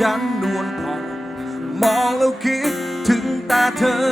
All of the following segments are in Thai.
จันนวลทองมองแล้วคิดถึงตาเธอ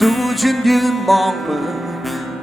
ตัวฉันยืนมองเมื่อ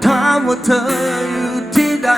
ถามว่าเธออยู่ที่ใด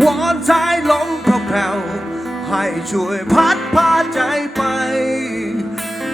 วอนสายลมแผ่วๆให้ช่วยพัดพาใจไป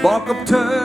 บอกกับเธอ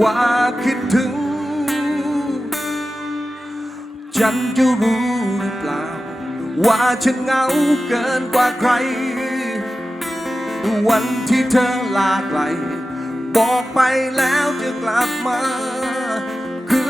ว่าคิดถึง ฉันจะรู้หรือเปล่า ว่าฉันเหงาเกินกว่าใคร วันที่เธอลาไกล บอกไปแล้วจะกลับมา คื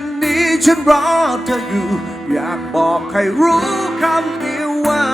นนี้ฉันรอเธออยู่ อยากบอกให้รู้คำเดียวว่า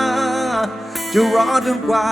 จะรอจนกว่า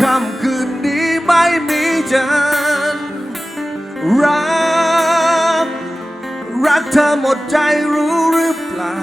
ค่ำคืนนี้ไม่มีจันทร์รัก รักเธอหมดใจรู้หรือเปล่า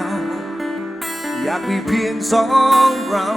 อยากมีเพียงสองเรา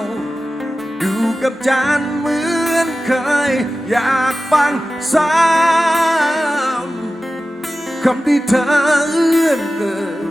อยู่กับจานเหมือนเคย อยากฟังซ้ำคำที่เธอเอื้อนเอ่ย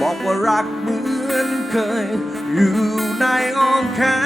บอกว่ารักเหมือนเคย อยู่ในอ้อมแขน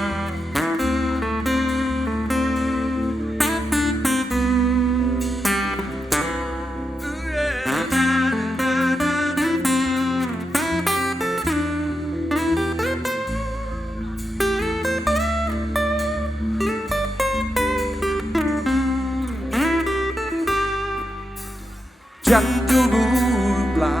ฉันจะรู้หรือเปล่า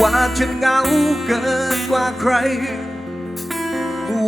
ว่าฉันเหงาเกินกว่าใคร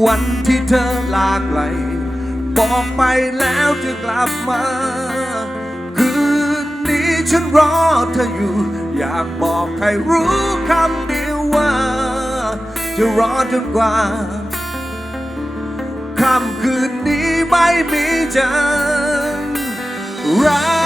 วันที่เธอลาไกล บอกไปแล้วจะกลับมา คืนนี้ฉันรอเธออยู่ อยากบอกให้รู้คำเดียวว่า จะรอจนกว่าค่ำคืนนี้ไม่มีจันทร์รัก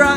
รั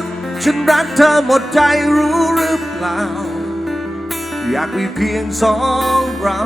ก ฉันรักเธอหมดใจรู้หรือเปล่า อยากมีเพียงสองเรา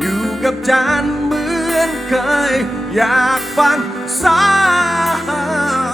อยู่กับจานเหมือนเคย อยากฟังสา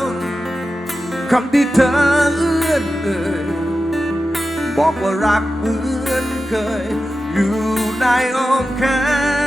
วคำที่เธอเอื้อนเอ่ยบอกว่ารักเหมือนเคย อยู่ในอ้อมแขน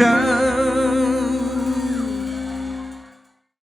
ฉัน